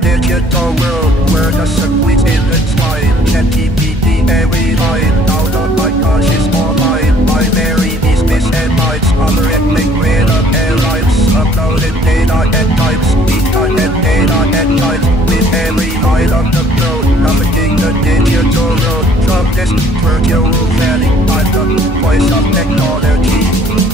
digital world where the circuits intertwine. ChatGPT every line out of my conscious online. Binary dismiss headlines, other ethnic random airlines. Uploaded data at times, data and data at times. With every line of the road, navigating the digital road. From this virtual valley, I'm the voice of technology.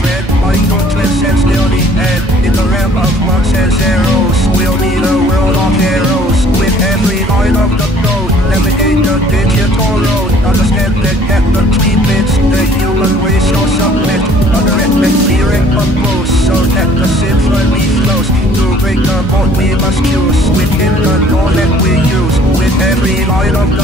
Friend, my thoughtless and still the end. In the realm of ones and zeros, we'll need a world of heroes. With every line of the code, navigate the digital road. Understand that at the treatments, the human race shall submit. Underestimate fear and compose, so that the symphony flows. To break the boat we must choose, within the law that we use. With every line of the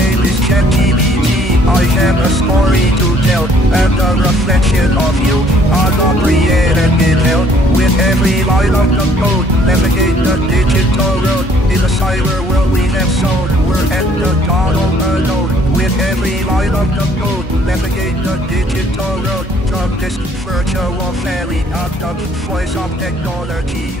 I have a story to tell, and the reflection of you are not created in hell. With every line of the code, navigate the digital road. In the cyber world we have sold, we're at the of alone. With every line of the code, navigate the digital road. From this virtual valley of the voice of technology.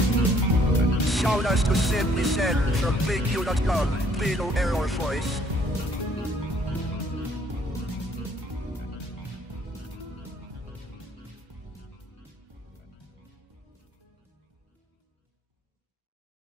Shout us to simply send from FakeYou.com, Fatal Error Voice.